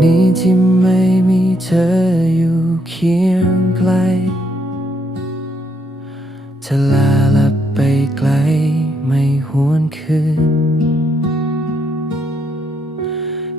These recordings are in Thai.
นนี้ที่ไม่มีเธออยู่เคียงไกลเธอลาลับไปไกลไม่หวนคืน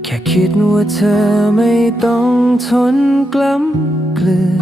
แค่คิดว่าเธอไม่ต้องทนกล้ำกลืน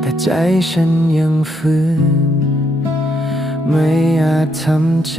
แต่ใจฉันยังฝืน ไม่อาจทำใจ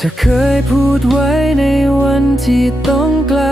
เธอเคยพูดไว้ในวันที่ต้องไกล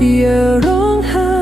อย่าร้องไห้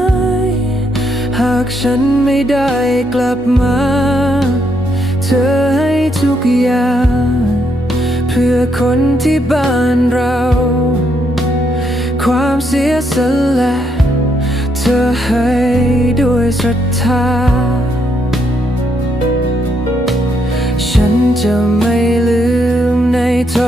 หากฉันไม่ได้กลับมา เธอให้ทุกอย่าง เพื่อคนที่บ้านเรา ความเสียสละ เธอให้ด้วยศรัทธา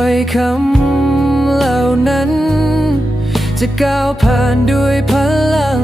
ถ้อยคำเหล่านั้น จะก้าวผ่านด้วยพลัง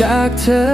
จากเธอ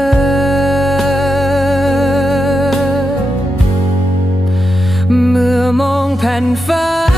เมื่อมองแผ่นฟ้า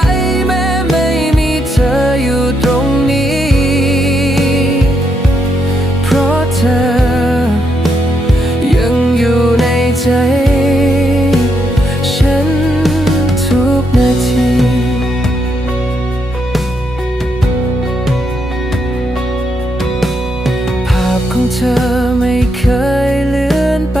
เคยเลือนไป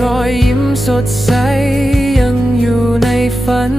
รอยยิ้มสดใสยังอยู่ในฝัน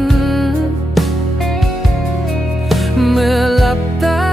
เมื่อหลับตา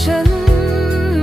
ฉัน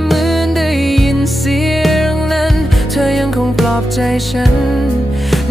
เหมือนได้ยินเสียงนั้น เธอยังคงปลอบใจฉัน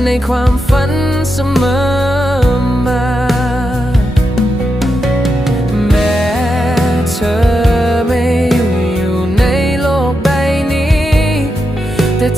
ในความฝันเสมอ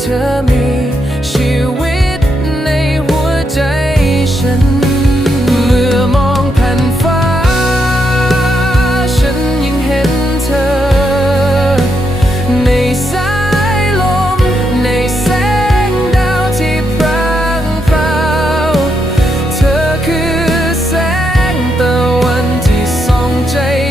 เธอมี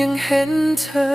ยังเห็นเธอ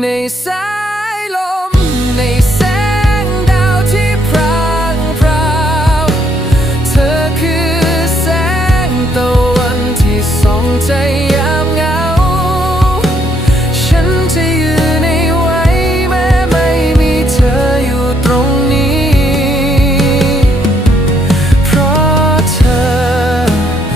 ในสายลมใน